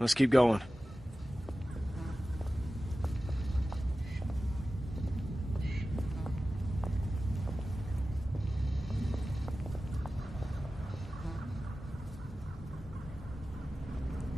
Let's keep going.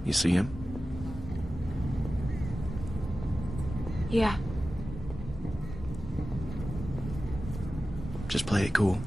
You see him? Yeah. Just play it cool.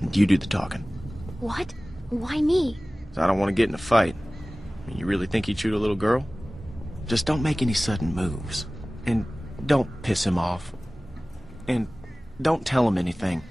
And you do the talking. What? Why me? I don't want to get in a fight. You really think he'd shoot a little girl? Just don't make any sudden moves. And don't piss him off. And don't tell him anything.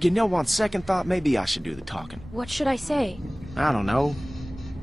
You know, on second thought, maybe I should do the talking. What should I say? I don't know.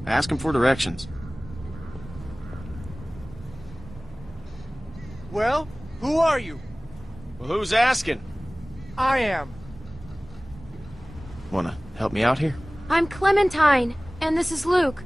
Ask him for directions. Well, who are you? Well, who's asking? I am. Wanna help me out here? I'm Clementine, and this is Luke.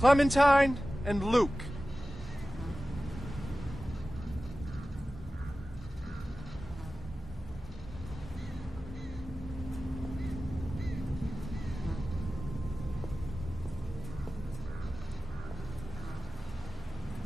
Clementine and Luke.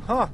Huh.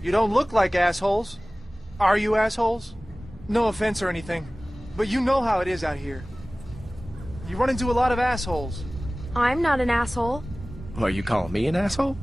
You don't look like assholes. Are you assholes? No offense or anything, but you know how it is out here. You run into a lot of assholes. I'm not an asshole. Are you calling me an asshole?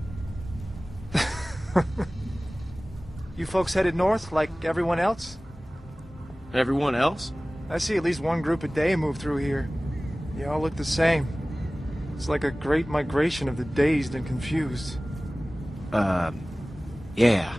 You folks headed north like everyone else? Everyone else? I see at least one group a day move through here. You all look the same. It's like a great migration of the dazed and confused. Um, yeah.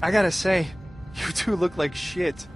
I gotta say, you two look like shit.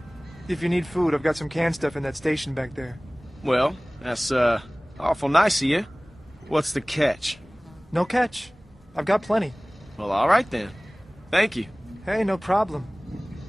If you need food, I've got some canned stuff in that station back there. Well, that's, uh, awful nice of you. What's the catch? No catch. I've got plenty. Well, all right then. Thank you. Hey, no problem.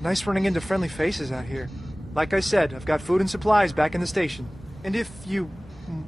Nice running into friendly faces out here. Like I said, I've got food and supplies back in the station. And if you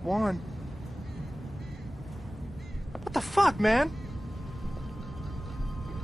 want... What the fuck, man?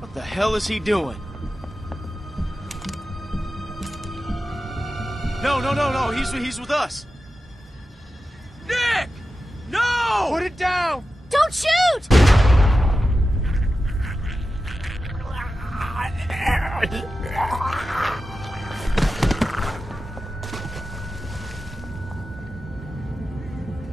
What the hell is he doing? No, no, no, no. He's he's with us. No! Put it down! Don't shoot!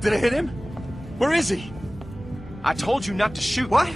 Did I hit him? Where is he? I told you not to shoot. What?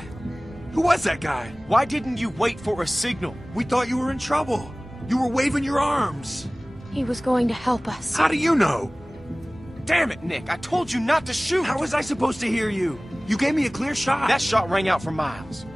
Who was that guy? Why didn't you wait for a signal? We thought you were in trouble. You were waving your arms. He was going to help us. How do you know? Damn it, Nick. I told you not to shoot. How was I supposed to hear you? You gave me a clear shot. That shot rang out for miles.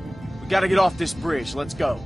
We gotta get off this bridge. Let's go.